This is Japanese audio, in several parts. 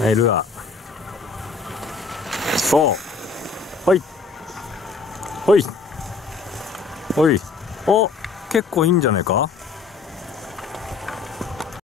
はいルアー。そう。はい。ほい。ほい。お結構いいんじゃないか？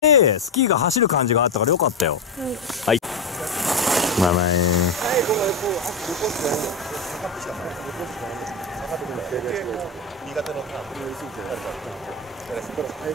えスキーが走る感じがあったからよかったよ。はい。はい。まあまあ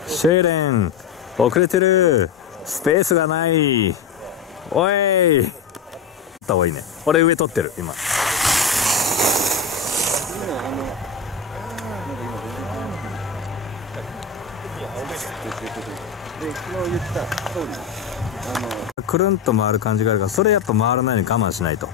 シェーレン遅れてるスペースがないおい。った方がいいね。俺上取ってる今。で昨日言った通りあのくるんと回る感じがあるからそれやっぱ回らないように我慢しないと。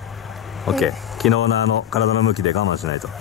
OK、昨日のあの体の向きで我慢しないと、い。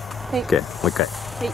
OK もう一回。はい。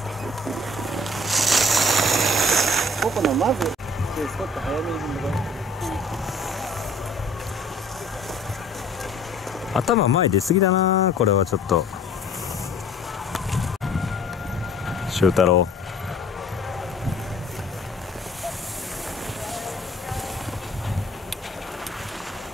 ここのまずでストップ早めに踏んで頭前出過ぎだな。これはちょっと。修太郎。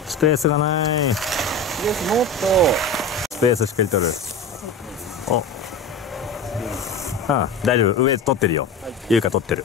スペースがない。いですもっとスペースしっかり取る。お。ああ大丈夫。上取ってるよ。優香取ってる。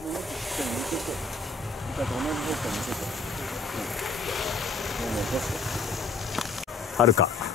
はるか。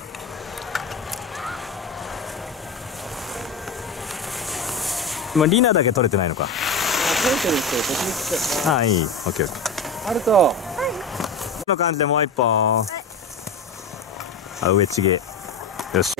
まあリナだけ取れてないのか。取れてる人こっちに来ちゃっああいい。オッケーオッケー。たあると。この感じでもう一本、あ上ちげ。よし。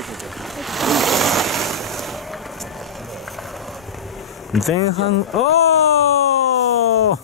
前半おー！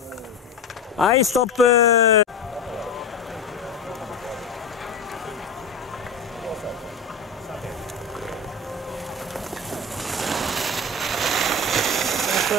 アイストップ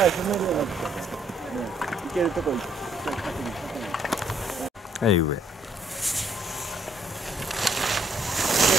これは踏めるようになってきたね。ねいけるとこ行って。はい上。け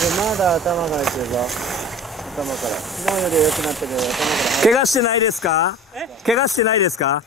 どまだ頭からいけるぞ頭から。昨日よりは良くなったけど頭から怪我してないですか？怪我してないですか？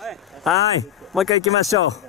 はい。もう一回行きましょう。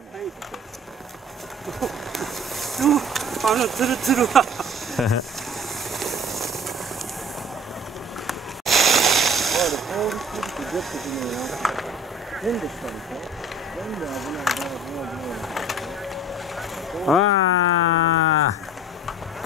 あのツルツルは ポールすぎてギュッとするのよ全部したでしょ全部危ない危ない危ない危ないあー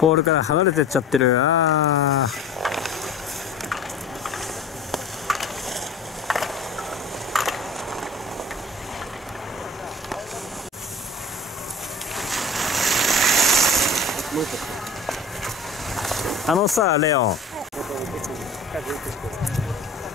ポールから離れてっちゃってる。ああのさレオン。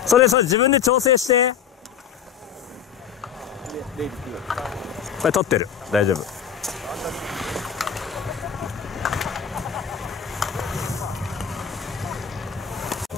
それそれ自分で調整して。これ取ってる。大丈夫。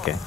オッケー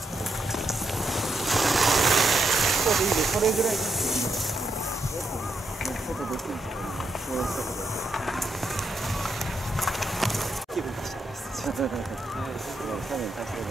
そうでいいでこれぐらいでいい外できるそういうとこで気分でしたちょっと斜面足してる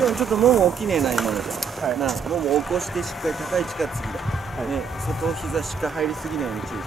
今ちょっともも起きねえな今のじゃ、なあもも起こしてしっかり高い位置から次だ、ね外膝しか入りすぎないように注意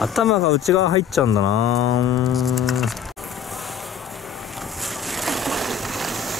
頭が内側入っちゃうんだな。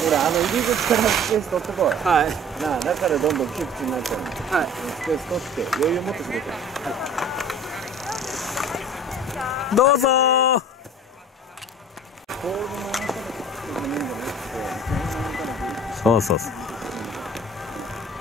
ほらあの入り口からスペース取ってこい。はい。なあだからどんどん窮屈になっちゃうの。はい。スペース取って余裕を持って仕事どうぞー。ボールのそうそうそう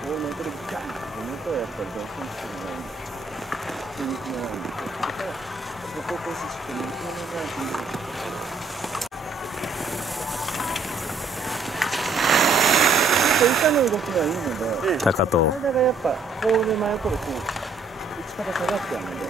ボールの横でガンと踏むとやっぱりどうしてもしてもらうんで筋肉のないんでだからそこをこうしてしっかり肉のない筋肉板の動きはいいので高藤体がやっぱこうで真横でこう打ち方下がっちゃうので、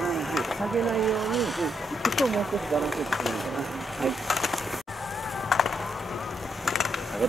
下げないように行くともう少しバランスよくするのかな。はい。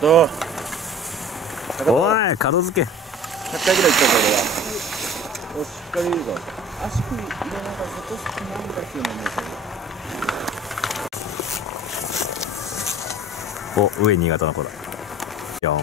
高藤。おい角付け100回ぐらい行ったぞ俺は。おしっかりぞ。足首入れながら外すなんだっていうのを思うけど。お上新潟の子だ4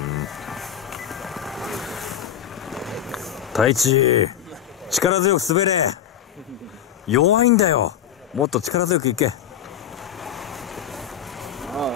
太一力強く滑れ弱いんだよもっと力強くいけああああああ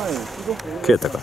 はいすごく切れたか。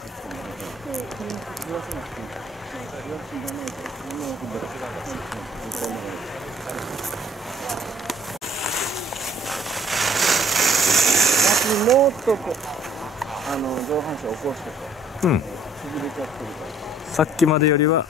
もっとこうあの上半身起こしてこうん。う潰れちゃってるからさっきまでよりは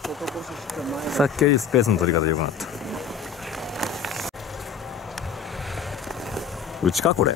さっきよりスペースの取り方良くなった。うちかこれ。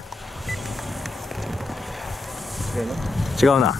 違うな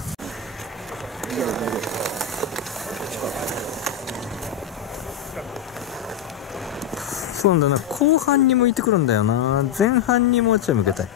そうな後半に向いてくるんだよな。前半にもうちょい向けたい。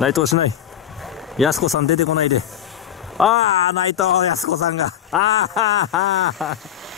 内藤しない。安子さん出てこないで。ああ内藤安子さんが。ああ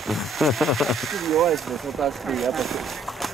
弱いですね外足首やっぱ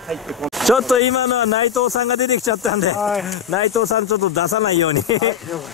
入ってこちょっと今のは内藤さんが出てきちゃったんで、はい。内藤さんちょっと出さないように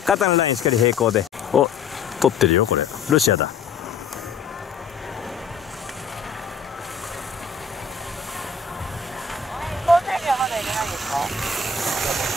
肩のラインしっかり平行で。お取ってるよこれ。ルシアだ。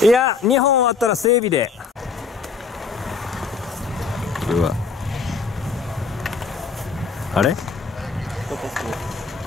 いや2本終わったら整備で。うわ。あれ？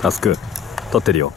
タスク。取ってるよ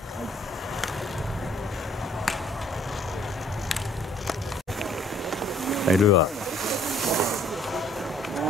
はいルアーあ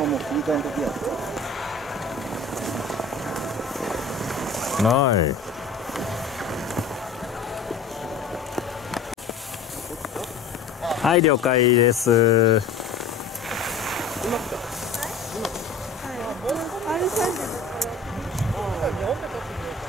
あもう切り替えの時やはい。はい、了解です。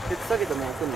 鉄下げて回せんの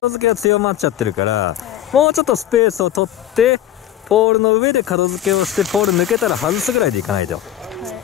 片付けが強まっちゃってるから、もうちょっとスペースを取って、ポールの上で角付けをして、ポール抜けたら外すぐらいでいかないと。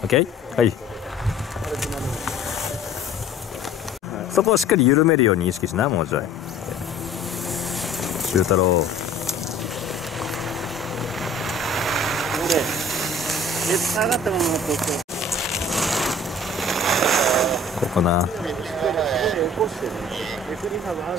OK? はい。そこをしっかり緩めるように意識しな、もうちょい。修太郎。で鉄下がったままこうこな。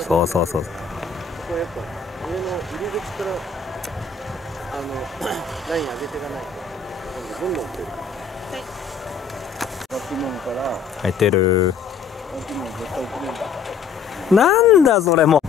そうそうそう。ここやっぱ上の入り口からあの ライン上げていかないと。どんどん来る。入ってる。なんだそれも。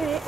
え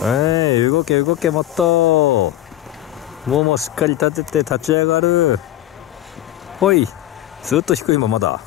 るえい動け動けもっと。ももしっかり立てて立ち上がる。ほいずっと低いままだ。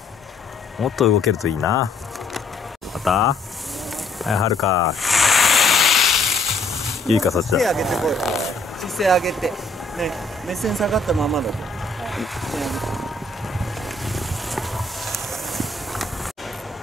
もっと動けるといいな。また？はいはるか。いいかそっちだ。姿勢上げてこい。姿勢上げて。ね目線下がったままだ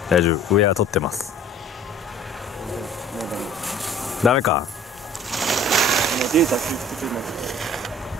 大丈夫。上は取ってます。ダメか。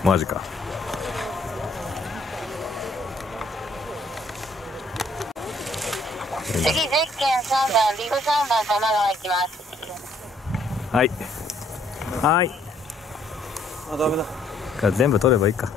マジか次ゼッケン3番ビブ3番玉川行きますはい。はい。あダメだ。か全部取ればいいか。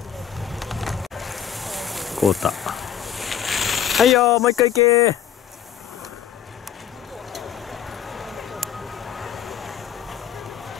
こうた。はいよもう一回いけ。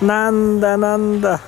なんだなんだ。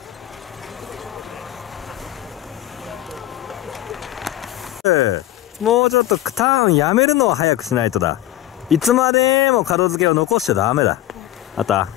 ええ。もうちょっとターンやめるのは早くしないとだいつまでも角付けを残しちゃダメだ。あった。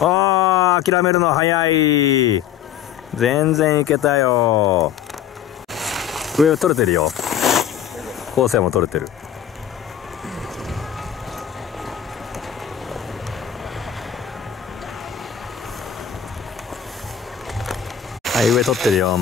あー諦めるの早い。全然いけたよ。上取れてるよ。構成も取れてる。はい上取ってるよ。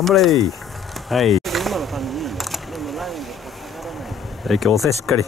頑張れ。はい。今の感じいいねでもラインが下がらない。影響押せしっかり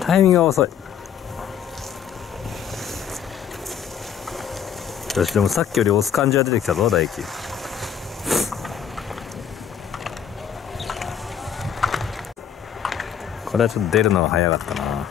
タイミングが遅い。よしでもさっきより押す感じが出てきたぞ大輝。これはちょっと出るのが早かったな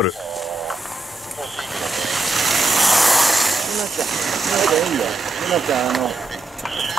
取る。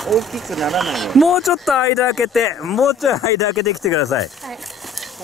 大きくならないよもうちょっと間開けてもうちょい間開けてきてください。こ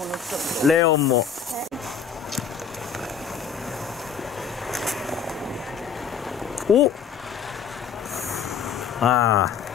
うなっちゃってレオンも。お。ああ。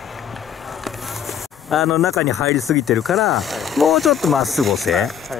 あの中に入りすぎてるから、もうちょっとまっすぐ押せ、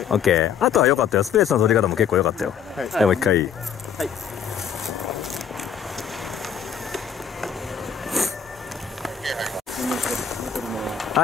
オッケーあとは良かったよ。スペースの取り方も結構良かったよ、はい。はい、もう一回。は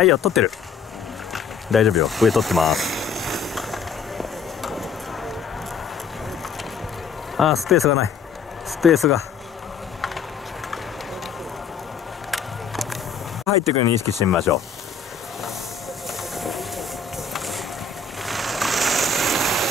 い。いいよ取ってる。大丈夫よ。上取ってます。あースペースがない。スペースが。入ってくるのに意識してみましょうそ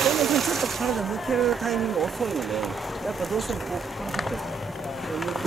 んな風にちょっと体抜けるタイミングが遅いのでやっぱどうしてもこうここから入っちゃう抜け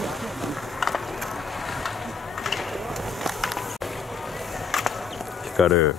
光る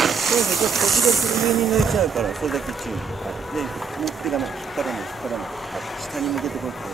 そうそうちょっと時々上に抜いちゃうからそれだけ注意。はいで持ってかない。引っ張らない。引っ張らない。はい下に向けてこうやって。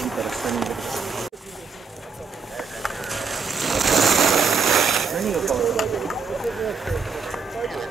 次から下に向けて。何が変わった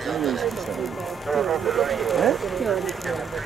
何を意識したの？え？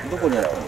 どこにあったの？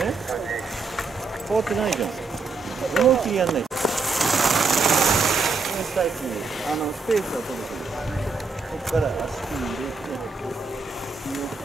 え？変わってないじゃん。思いっきりやんないスタイルにあのスペースを取る。とから足首入れて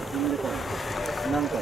踏んでこないなんかね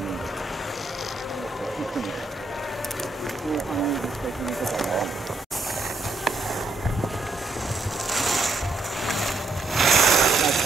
キックに後半に絶対踏みとかな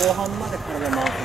後半まで体回す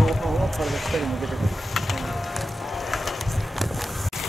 の後半は体しっかり向けてくる。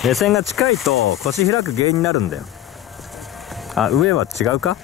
目線が近いと腰開く原因になるんだよ。あ上は違うか？そう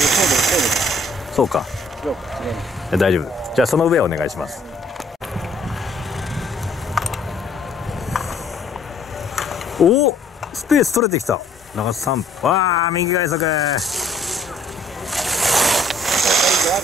ですそうです。そうか。大丈夫。じゃあその上お願いします。おおスペース取れてきた。長瀬さ3わあ右外足あ。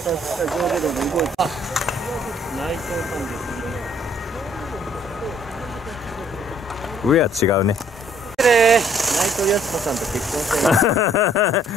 と上下動で動いてあ内藤さんです上は違うね。内藤康子さんと結婚して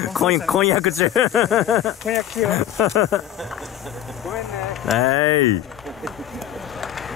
る婚婚約中。婚約しよう。ごめんね。はい。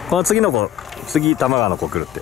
この次の子次玉川の子来るって。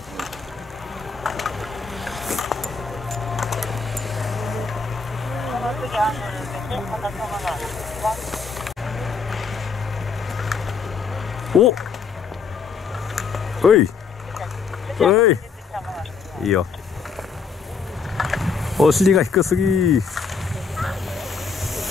おおい。おい。いいよお尻が低すぎ。う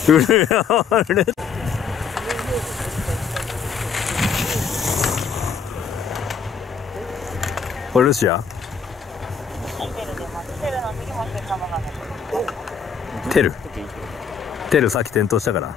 るやれこれ。ルシアテル。でます。テルさっき転倒したから。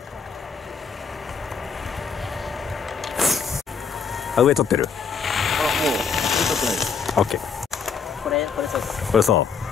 あ上取ってる。あもうちょっとないです。オッケー。これこれそうですこれそう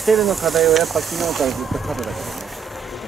してるの課題はやっぱ昨日からずっと角だからね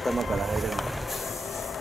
頭から入れない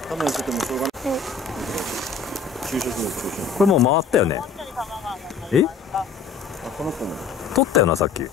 頭寄せてもしょうがない。昼食です昼食。これもう回ったよね。え？あこの子も取ったよなさっき。じ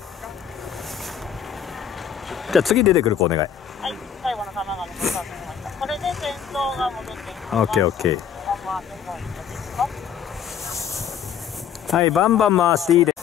ゃあ次出てくる子お願い。はい、最後のの玉が残されてました。これで先頭が戻ってきます。オッケーオッケー。はいバンバン回していいで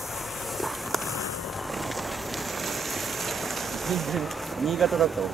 新潟だったら OK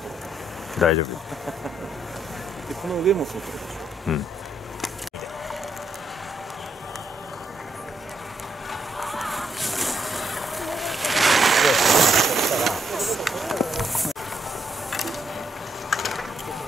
大丈夫。でこの上もそう。ってことでしょう。ん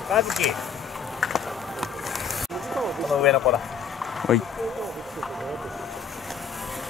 和樹この上の子だ。はい。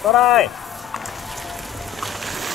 トライ。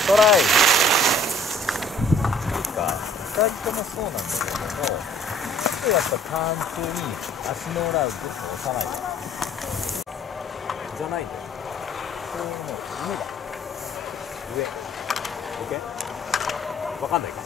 トライなんか2人ともそうなんだけどもちょっとやっぱターン中に足の裏をグッと押さないとじゃないんだよこういうの上だ上 OK? わかんないか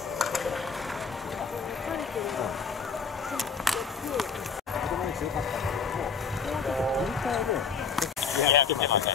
子供に強かったんだけどもでいや来てません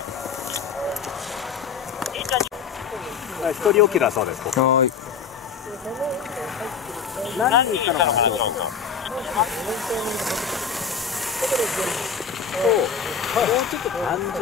一人起きだそうです。ここはい何人いたのかな、ちょっと。もうちょっと単純に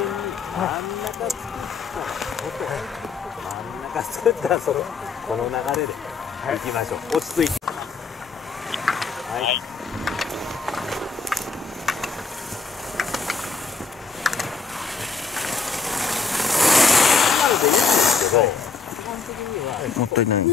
真ん中作ったこと真ん中作ったそのこの流れで行きましょう。落ち着いて。はい。今のでいいんですけど、基本的にはもったいない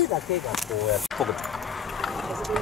で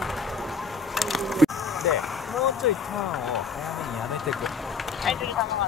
もうちょいターンを早めにやめていく。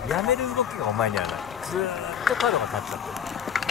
やめる動きがお前にはない。ずーっと角が立っちゃってる、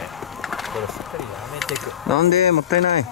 ね、これをしっかりやめていく。なんでもったいない。な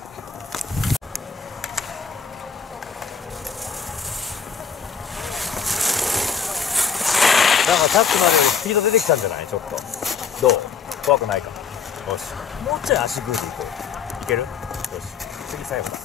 んかさっきまでよりスピード出てきたんじゃない？ちょっと。どう？怖くないか。よし。もうちょい足グーでいこう。いける？よし。次最後だ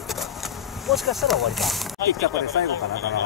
もしかしたら終わりか。はいじゃあこれ最後かな。かなとり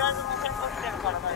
あえずもう先頭来てるから大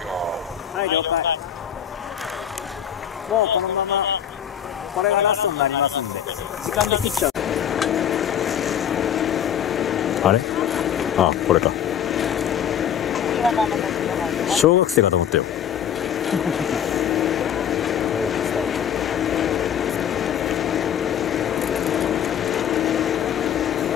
丈はい了解。もうこのままこれがラストになりますんで。時間で切っちゃう。あれ？あこれか。小学生かと思ったよ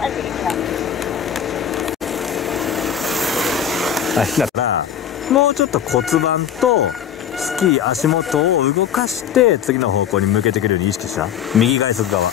はい、次来た。はいだからもうちょっと骨盤とスキー足元を動かして次の方向に向けてくるように意識しな右外側。側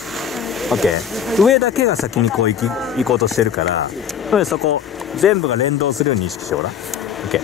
OK 上だけが先にこう行き行こうとしてるからそれでそこ全部が連動するように意識してごらん。OK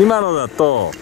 今のだと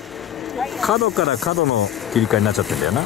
角から角の切り替えになっちゃってんだよな。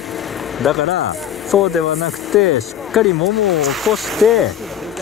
だからそうではなくてしっかりももを起こして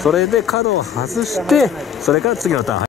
それで角を外してそれから次のターンは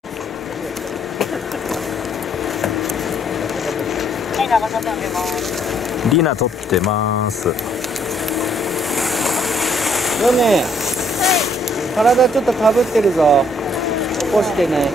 い、長さ飛んでます。リナ取ってます。ヨネ体ちょっとかぶってるぞ。起こしてね。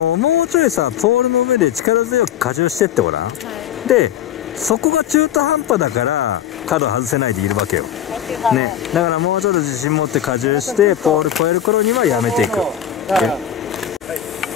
もうちょいさポールの上で力強く荷重してってごらん、でそこが中途半端だから角外せないでいるわけよ。ね。だからもうちょっと自信持って荷重してポール超える頃にはやめていく。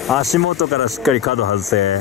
足元からしっかり角外せ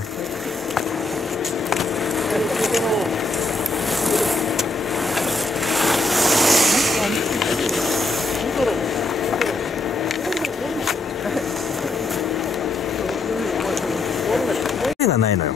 がないのよ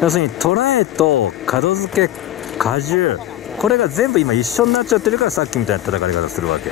要するに捉えと角付け荷重これが全部今一緒になっちゃってるからさっきみたいな叩かれ方するわけ。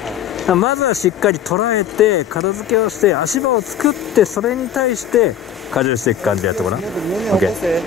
まずはしっかり捉えて角付けをして足場を作ってそれに対して荷重していく感じでやってごらんヨネ起こせ。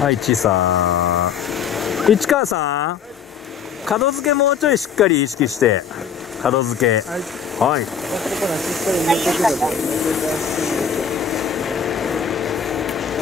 はいちさん。市川さん。角付けもうちょいしっかり意識して。角付け。はい。はい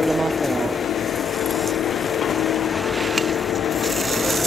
り抜いてくるぞ抜いてくるこれで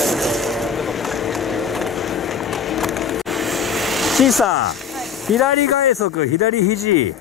回ってなちさん左外足左肘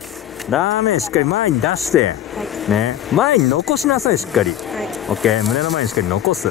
ラーメンしっかり前に出して、ね。前に残しなさいしっかり、オッケー胸の前にしっかり残す、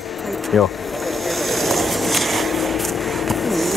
よ。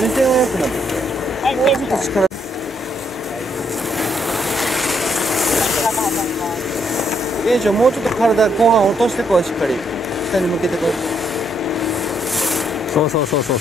目線は良くなってきてはい、テンション。力姿始まります。よいしょもうちょっと体後半落としてこいしっかり。下に向けてこい。そうそうそうそう。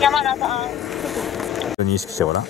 山田さん。認識してごらんニ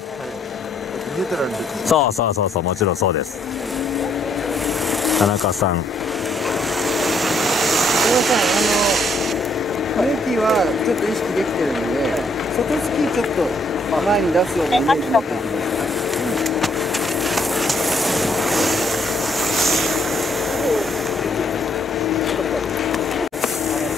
ュートラルの時そうそうそうそうもちろんそうです田中さん皆さんあのユーティはちょっと意識できてるので外スキーちょっと前に出すようなイメージ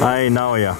はい直哉。は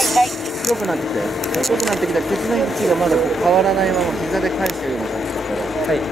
い、はい。強くなってきて強くなってきた。ケツの位置がまだこう変わらないまま膝で返してるような感じだから。はい。起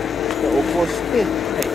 こしてはい。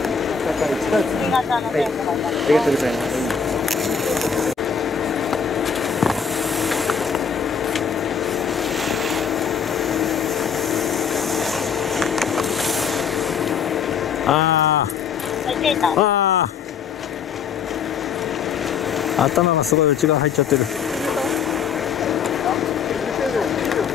高い。位置から。ありがとうございますはい、テーター。あー。頭がすごい内側入っちゃってる。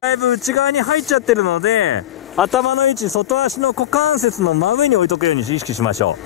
だいぶ内側に入っちゃってるので頭の位置外足の股関節の真上に置いとくように意識しましょ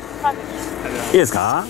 う。い。いですか？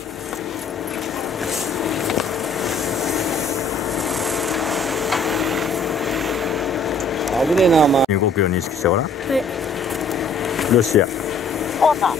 危ねえなまあ動くように意識してごらん。ロシア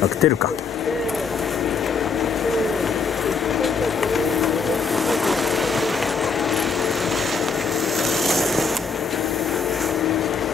あ来てるか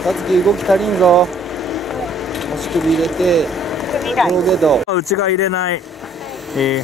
さつき動き足りんぞ。足首入れて。上下動内側入れない。え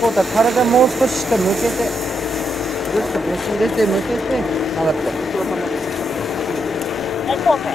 こうた体もう少し下向けて。ぐっと腰入れて向けて。上がって。はい、コーセ。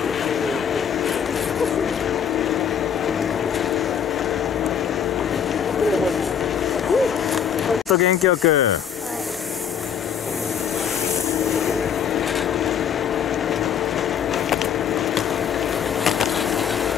ー、と元気よく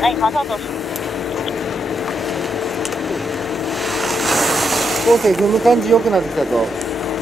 はい、傘とし。後世踏む感じ良くなってきたぞ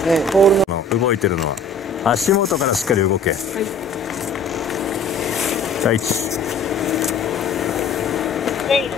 ねポールの。の動いてるのは。足元からしっかり動け。はい。第一レイル。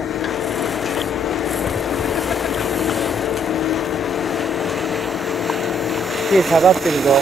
手下がってるぞ。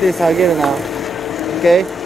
手下げるな。OK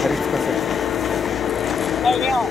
張り付かせるはい、レオン。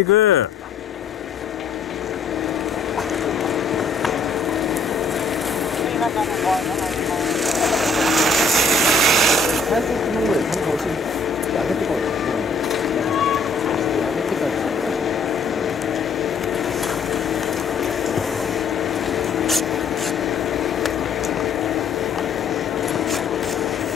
ちぐ新潟のボールが入ります。最初1分ぐらいなんか欲しい上げてこい上げてから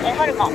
はい、はるか。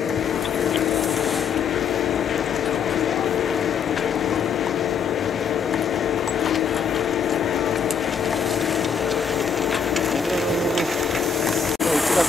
一が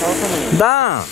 倒さないよダン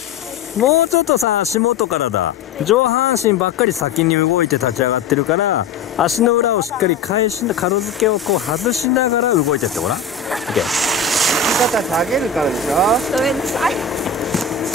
もうちょっとさ足元からだ。上半身ばっかり先に動いて立ち上がってるから足の裏をしっかり返し角付けをこう外しながら動いてってごらん。OK 生き方下げるからでしょ？ごめんなさい。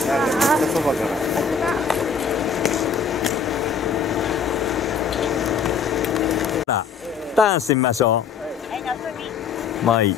なんかめっちゃそばから。さあターンしてみましょはい、まあいい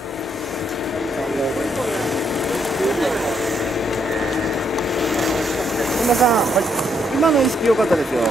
田さん、はい、今の意識良かったですよ。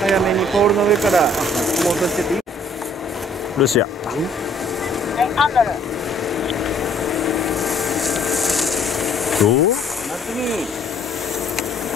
早めにポールの上から戻してていい？シア。えアンドル。どう？夏美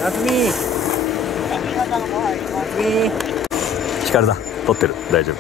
夏美ヒカルだ。撮ってる。大丈夫。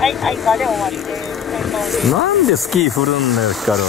はい終わりです。なんでスキー振るんだよヒカルは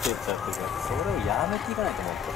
っていっちゃってるからそれをやめていかないと思って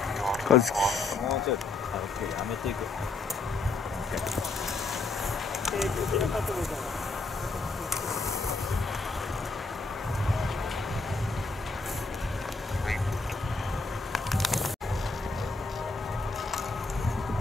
もうちょい軽くやめていく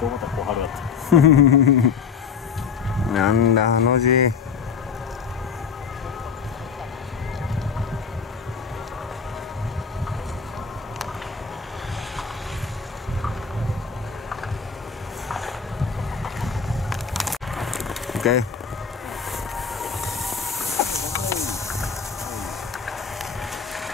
どう思ったら小春だったなんだあの字。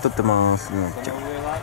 はい撮ってます。その上は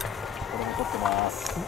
これも撮ってます。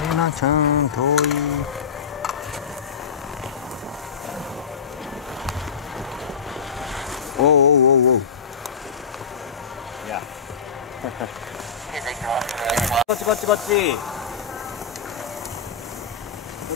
レナちゃん遠い。おうおうおうおう。いや。こっちこっちこっちこっち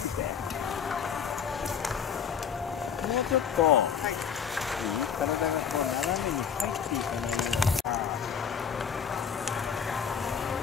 来て。もうちょっと、い、い体がこう斜めに入っていかないように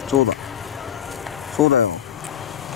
そうだ。そうだよ。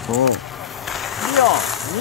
そう。リオン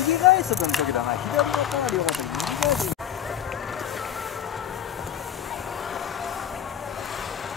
右外足の時だな左のかなり良かったけど右外足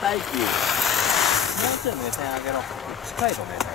大輝もうちょい目線上げろ。近いと目線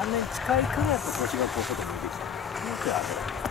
あんなに近いからやっぱ腰がこう外向いてきた。もうちょい上げろ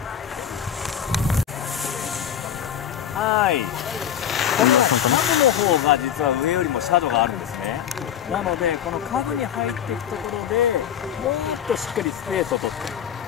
はい。この下部の方が実は上よりもシャドウがあるんですね。なのでこの下部に入っていくところでもっとしっかりスペースを取って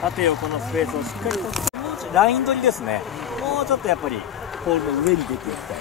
縦横のスペースをしっかり取ってもうちょいライン取りですね。もうちょっとやっぱりポールの上に出ていきたい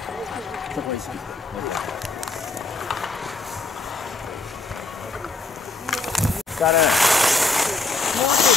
そこを意識してもう一回光る。もうちょい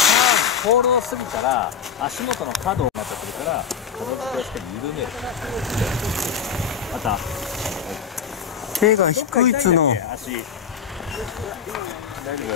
ポールを過ぎたら足元の角になっちゃってるかしっかり緩めるまた。手が低いっつうの。足。大丈夫？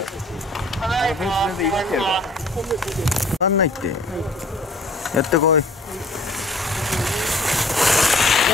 あのフェンス全然いじってるから。分かんないって。やってこい。だ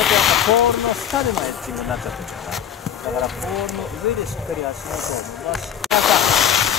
ってやっぱポールの下でのエッジングになっちゃってるから。だからポールの上でしっかり足元を伸ばして。また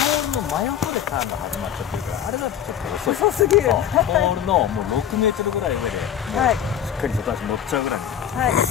ポールの真横でターンが始まっちゃってるれだとちょっと遅い遅すぎる。そうポールのもう6メートルぐらい上ではい。しっかり外足乗っちゃうぐらいにはい。は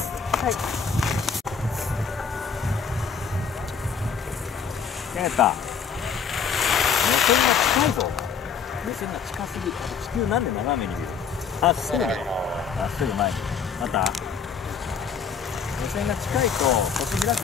い。やった目線が近いぞ。目線が近すぎ地球なんで斜めに見る。まっすぐまっすぐ前に。また。目線が近いと腰開く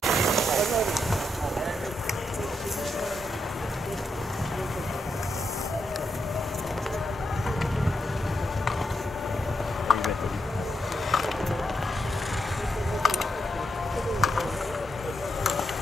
エイベットリ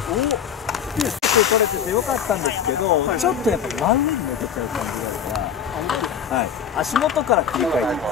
おスペース取れててよかったんですけど、ちょっとやっぱ真上に抜けちゃう感じがあるから、はい、足元から切り替えていく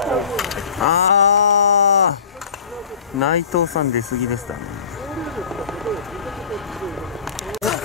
あー。内藤さん出過ぎでしたね。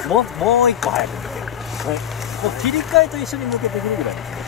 もうもう一個早く抜ける、はい、もう切り替えと一緒に抜けてくるぐらいです。ね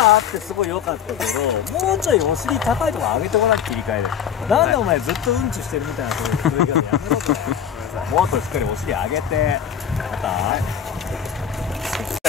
はあってすごい良かったけどもうちょいお尻高いところ上げてこなきゃ切り替えでなんでお前ずっとうんちしてるみたいなそういうやめろこれもっとしっかりお尻上げてまたい。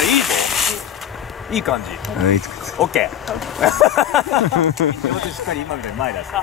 い ぞいい感じ。はい。オッケー両手しっかり今みたいに前出して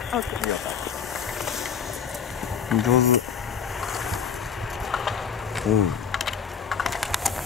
見事上手おう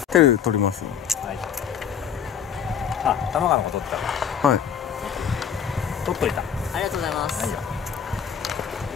手で取ります？はいあ玉川のこと取った。はい。取っといた。ありがとうございます。はいよ。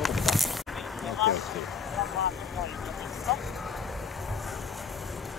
どこだオッケーオッケー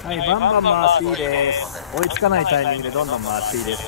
はいバンバン回っていいです。追いつかないタイミングでどんどん回っていいです。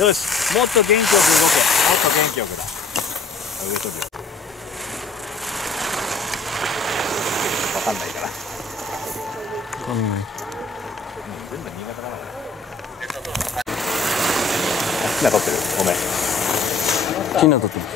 よしもっと元気よく動け。もっと元気よくだ。上飛びよ。わかんないから。わかんない、う、全部新潟だから。好きな撮ってる。ごめん。木のとってます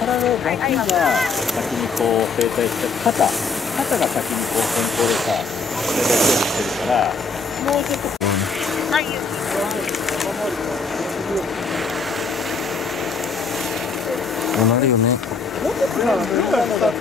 体の脇が先にこう整体して肩肩が先にこう先行でさ整体してるからもうちょっと。はい、ゆき。こうなるよね今のだと。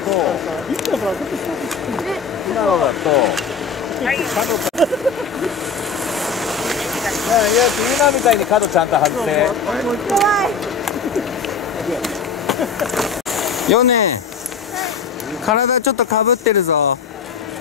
今のだと。はい、ゆき。いやいや今みたいに角ちゃんと外して。ヨネ体ちょっとかぶってるぞ。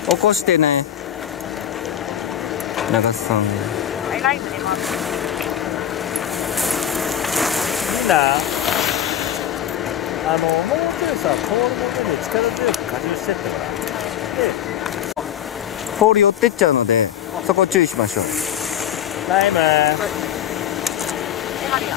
起こしてね。長瀬さん。みんなあのもうちょいさポールの上で力強く荷重してってもらでポール寄ってっちゃうのでそこ注意しましょうタイム出まるよ。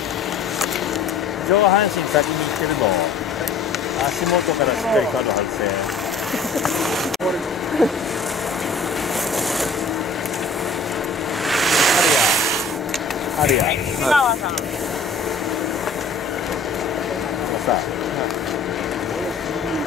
上半身先に行ってるの。足元からしっかり角外せ。あるやあるや井川さん。さ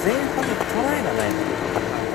前半にトライがないの。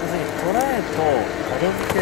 要するにトライと角付け。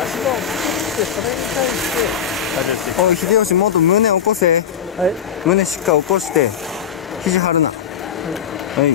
足場を作ってそれに対して荷重していくおい秀吉もっと胸起こせ。はい。胸しっかり起こして肘張るな。はい。は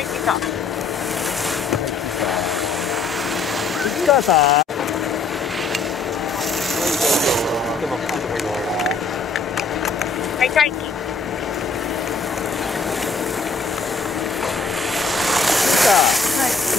い、来た。市川さん。はい、待機。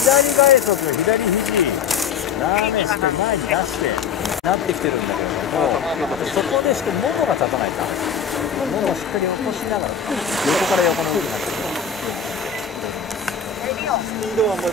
左外足左肘ラーメンして前に出してなってきてるんだけれどもそこでしかももが立たないかももをしっかり起こしながら横から横の動きになってるやるよ。スピードはもう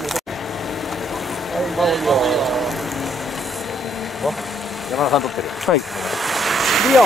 山田さん撮ってるはいリオン、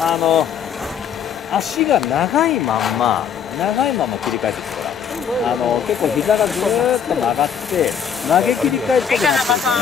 あの足が長いまんま長いまま切り替えてきたからあの結構膝がずーっと曲がって投げ切り返しっぽくなってるから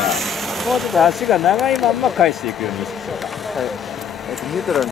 もうちょっと足が長い。まんま返してい。くように意識しようかニュートラル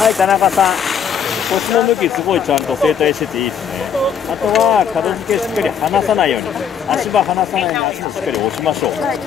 はい。田中さん腰の向きすごい。ちゃんと整体しててい。い。ですねあとは角付けしっかり離さない。ように足場離さない。ように足もしっかり押しましょうはい。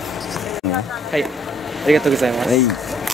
ありがとうござい。ますはい。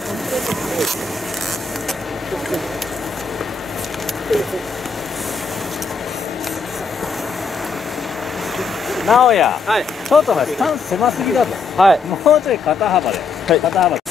直哉、はい。ちょっとねスタンス狭すぎだぞ。はい。もうちょい肩幅で、はい。肩幅。出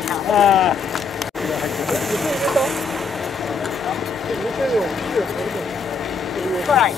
てた。あトライ。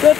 ちょっ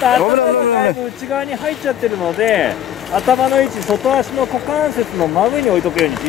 と内側に入っちゃってるので頭の位置外足の股関節の真上に置いとくようにね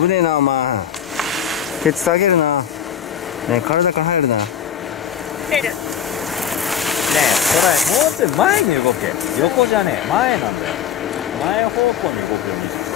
危ねえなお前。ケツ下げるな。ね体から入るな。出る。えそれもうちょい前に動け。横じゃねえ。前なんだよ。前方向に動くように意識し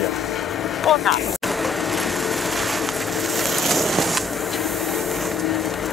て。コーナー。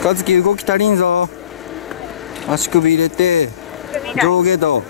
和樹動き足りんぞ。足首入れて。上下動。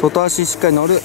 外足しっかり乗る。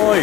おい。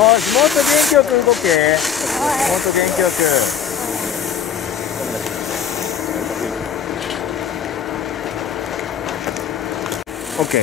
おしもっと元気よく動け。もっと元気よく OK は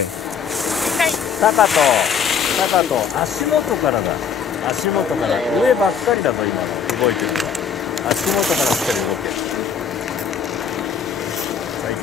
い。高と高と足元からだ。足元から。上ばっかりだぞ今の。動いてるのは。足元からしっかり動けはい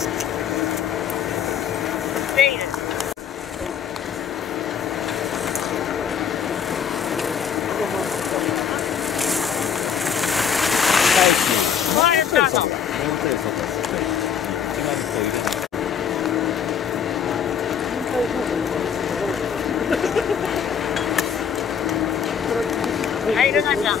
出る。なちゃん。お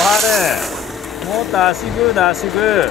はるもっと足グーだ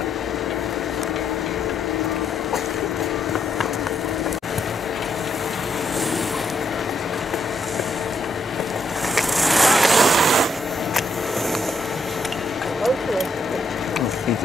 足グーいいぞ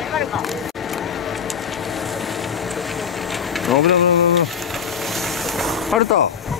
わかるか。危ない危ない危ないハルト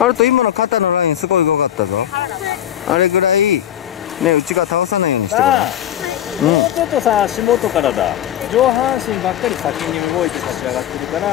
ハルト今の肩のラインすごい良かったぞ。あれぐらいね内側倒さないようにしてくれ。さあ、もうちょっとさ足元からだ。上半身ばっかり先に動いて立ち上がってるから。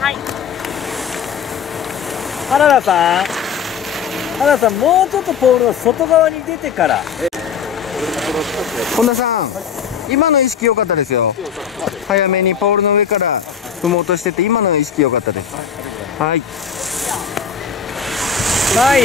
はい。原田さん。原田さんもうちょっとポールの外側に出てから本田さん今の意識良かったですよ。早めにポールの上から踏もうとしてて今の意識良かったです。はい。前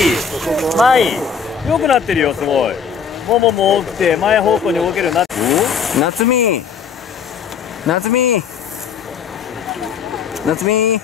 前良くなってるよすごい。ももも多くて前方向に動けるようになって。夏美。夏美。夏美。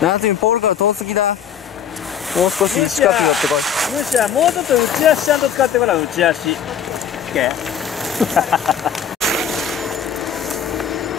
夏美ポールから遠すぎだもう少し近く寄ってこい。むしろもうちょっと内足ちゃんと使ってから内足。OK?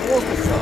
もう少し。さ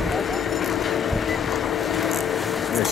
よし。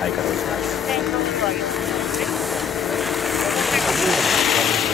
はいから落ち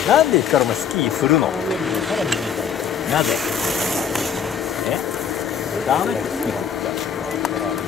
たなんで光お前スキー振るの？なぜ？え？ダメ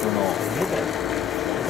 その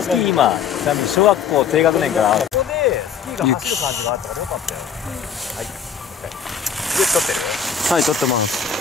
スキー今ちなみに小学校低学年から。ここでスキーが走る感じがあったからよかったよ。はい。で撮ってるはい撮ってます。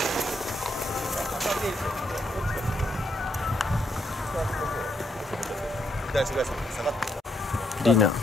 リナ。ん？も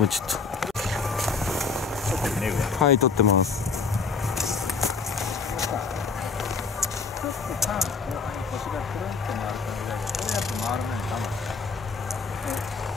うちょっと。はい撮ってます昨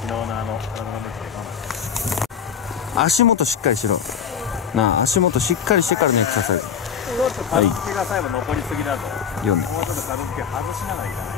日のあの体の向きで我慢足元しっかりしろ。なあ足元しっかりしてからのエクササイズ。ちょっと片付けが最後残りすぎだぞ、4年。もうちょっと片付け外し。ながらいかない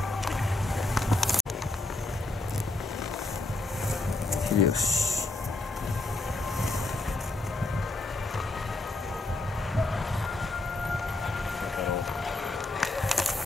秀吉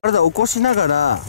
体起こしながら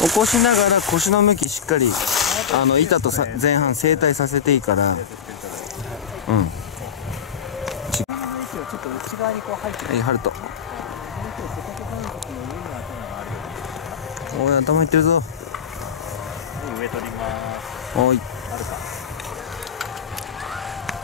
起こしながら腰の向きしっかりあの板とさ前半正対させていいからうんちはいハルトおい頭入ってるぞ。上取ります。おい。あるか。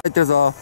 入ってるぞ。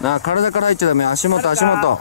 なあ体から入っちゃダメ。足元足元。あ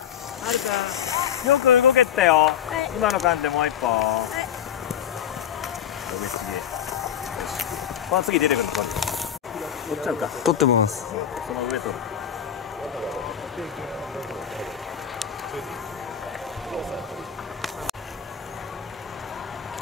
るか。よく動けてたよ、今の感じでもう一本はい。上次よしこの次出てくるのこれ。取っちゃうか。取ってます。その上取る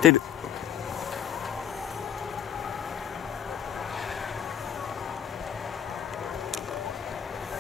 出る。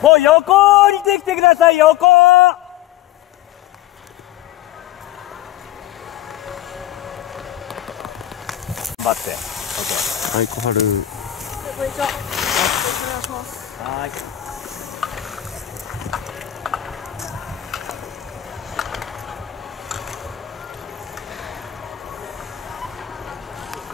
もう横にできてください横。頑張って。はい小春。はーい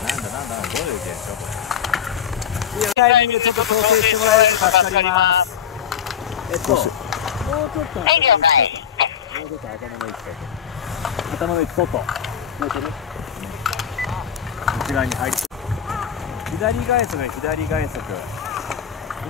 なんだなんだどういう現象これタイミでちょっと調整してもらえると助かります。えっともうちょっとはい、了解。もうちょっと。頭の位置頭の位置外こうやってね内側に入る左外足が左外足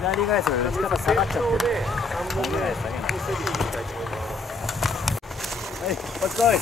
左外足が内から下がっちゃってる下げない下げないはいこっち来い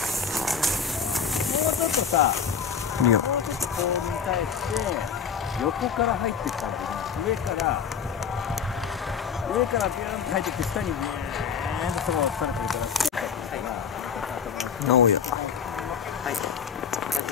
もう。ちょっとさもうちょっとポールに対して横から入っていく感じで上から上からビューンと入ってきて下にビューンとそばをてるからスピーカーってい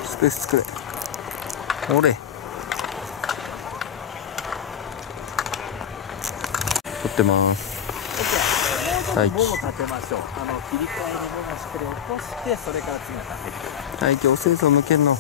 スペース作れ。俺。撮ってます。はいもも立てましょう。あの切り替えのももしっかり起こしてそれから次のターはい今日清楚向けんの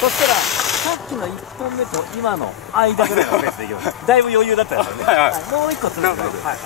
そしたらさっきの1本目と今の間ぐらいのペースでいきますだいぶ余裕だったよね、はいもう1個続けて大丈夫です、はい、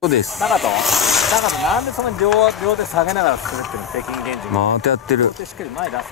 そうです。中と中となんでそんなに両両手下げながら滑ってるの？北京現地またやってる。しっかり前出せ。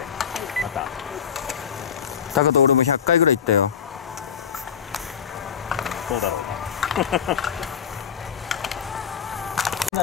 また。高と俺も100回ぐらい行ったよ。どうだろうな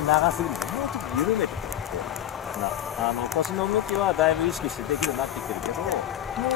長すぎるもうちょっと緩めてこう。なあの腰の向きはだいぶ意識してできるようになってきてるけどもう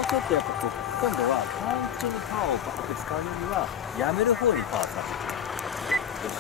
ちょっとやっぱこう今度は単調にパワーをバーって使うよりはやめる方にパワー使って。い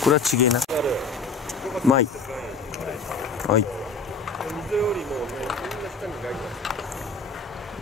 くこれはちげえな。まいはい。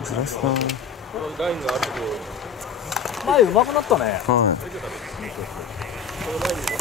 ずらす。な前うまくなったね。は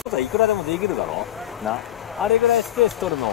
ことはいくらでもできるだろ。な。あれぐらいスペース取るの。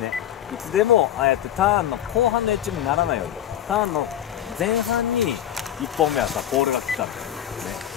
ね。いつでもああやってターンの後半のエッジにならないように。ターンの前半に1本目はさポールが来た。んだよね。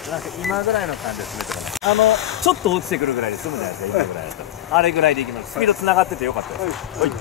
なんか今ぐらいの感じで進めてかないあのちょっと落ちてくるぐらいで済むじゃないですか。今ぐらいだったら。あれぐらいでいきます。スピードつながっててよかったです。はい。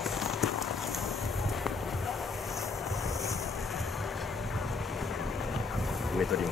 上取り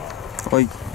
ます。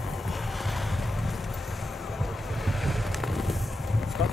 いはい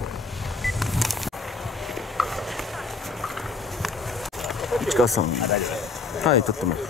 市川さんあ大丈夫ですはい撮ってます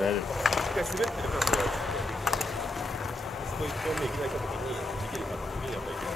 大丈夫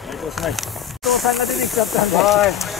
内藤しないさんが出てきちゃったんで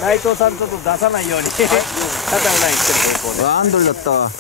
内藤さんちょっと出さないように肩のラインしてる方向でアンドレだった。わ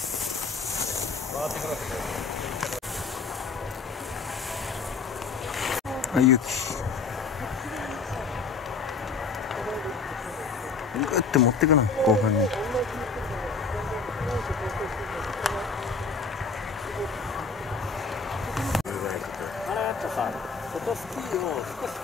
あゆきぐって持ってくな後半にあれやっぱさ外スキーを少し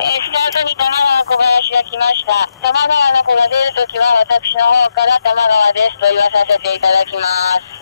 えースタートに玉川小林が来ました。玉川の子が出るときは私の方から玉川ですと言わさせていただきます。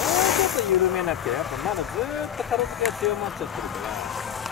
もうちょっと緩めなきゃやっぱまだずーっと体付けが強まっちゃってるから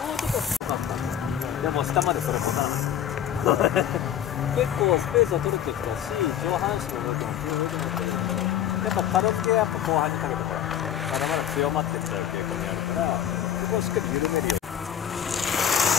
もうちょっと低かったんだよでも下までそれ持たない結構スペースを取れてきたし上半身の動きもすごい良くなってるんでやっぱ体付けがやっぱ後半にかけてほらまだまだ強まってっちゃう傾向にあるからそこをしっかり緩めるように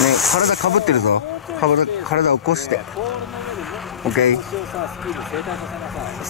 ね体かぶってるぞ。体体起こして。ポールの上でもオッケー腰をさスキーに正対させなさいだ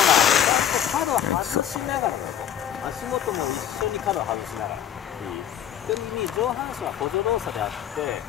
からちゃんと角を外しながらだと足元も一緒に角外しながらいい時に上半身は補助動作であって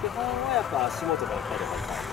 基本はやっぱ足元が角を外さない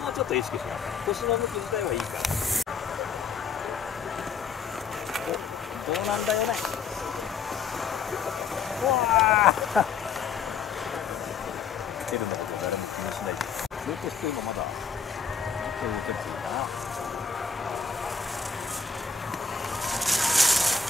もうちょっと意識します腰の向き自体はいいからどうなんだよね。うわー蹴るのこと誰も気にしないでずっと低いままだ手を動けるといいかな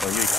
おゆいか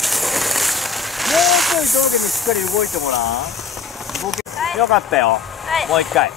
もうちょい上下にしっかり動いてもらん動け、よかったよ、もう一回。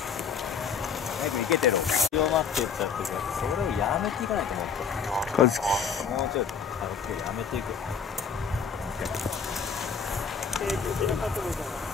早くいけてる。強まっていっちゃってそれをやめていかないと思ってもうちょいあやめていく。もう一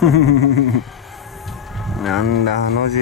なんだあの字。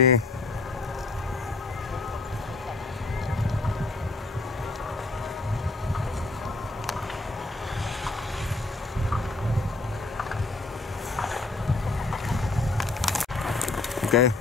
o k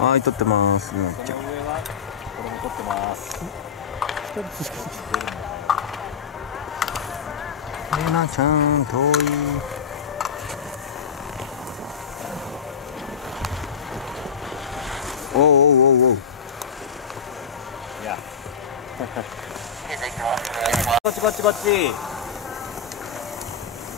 はい、撮ってます。撮ってます。レナちゃん遠い。おうおうおうおう。いや。こっちこっちこっち。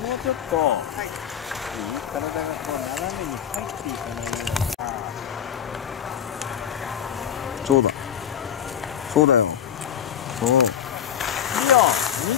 もうちょっと、体がこう斜めに入っていかないようなそうだそうだよ。そう。リオン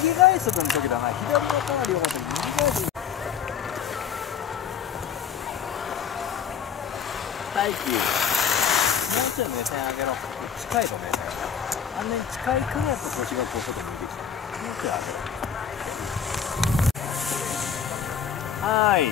右外足の時だな。左のかな。り重い時右外足大輝もうちょい目線上げろ近いと目線あんな。に近いからやっぱ腰がこう外向いてきたもうちょい上げろはい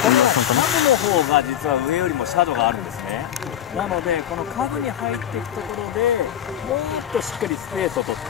この下部の方が実は上よりもシャドウがあるんですねなのでこの下部に入っていくところでもっとしっかりスペースを取って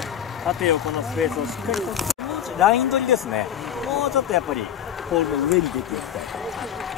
縦横のスペースをしっかり取ってもうちょライン取りですね。もうちょっとやっぱりポールの上に出ていきたい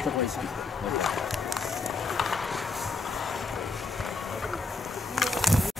そこを意識して。もう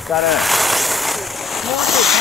一回もうちょいタ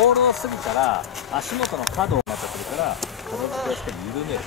ーンポールを過ぎたら足元の角をなっちゃってるから角付けをしっかり緩める。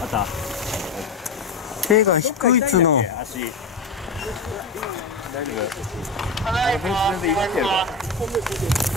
また手が低いつの。分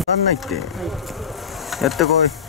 かんないってやってこい。ちょ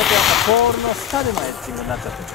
っとやっぱポールの下でのエッジングになっちゃってるか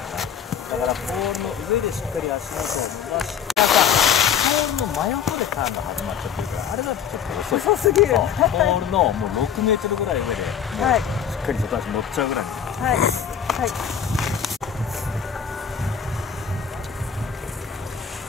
らだからポールの上でしっかり足元を伸ばして。なんかポールの真横でターンが始まっちゃってるからあれだとちょっと遅い遅すぎる。ポールのもう6メートルぐらい上でもうはいしっかり外足乗っちゃうぐらいにはい。はい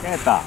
目線が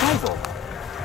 近いぞ。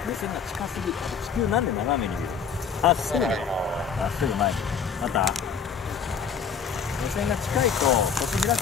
目線が近すぎる地球なんで斜めに見るあっすぐねまっすぐ前に。また。目線が近いと腰開く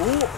お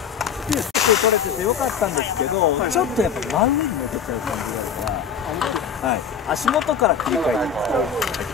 スペース取れててよかったんですけど、ちょっとやっぱ真上に抜けちゃう感じがあるから、はい、足元から切り替えて。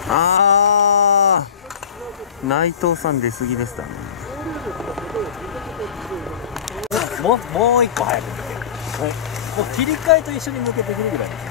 あー。内藤さん出過ぎでしたね。もうもう一個早くはい、もう切り替えと一緒に抜けてくるぐらいですね。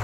お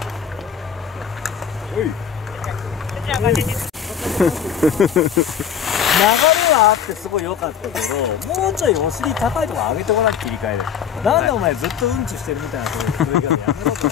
はあってすごい良かったけどもうちょいお尻高いとこ上げてこなきゃ切り替えで。なんでお前ずっとうんちしてるみたいなそういう滑り方やめろって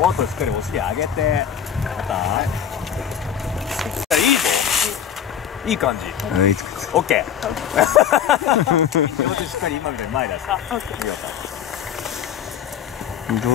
もっとしっかりお尻上げて。またいいぞ。いい感じ。はい。オッケー。両手しっかり今みたいに前出して。上手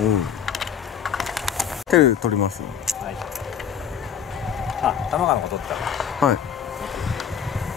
おう手取ります？玉川の子取ってた。はい。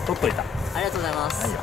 取っといた。ありがとうございます。はいよ。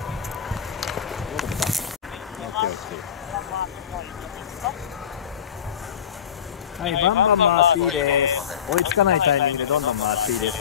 はい、バンバン回っていいです。追いつかないタイミングでどんどん回っていいです。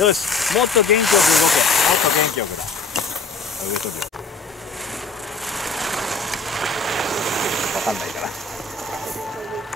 よしもっと元気よく動け。もっと元気よくだ。上飛びよ。わかんないから。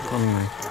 分かんない。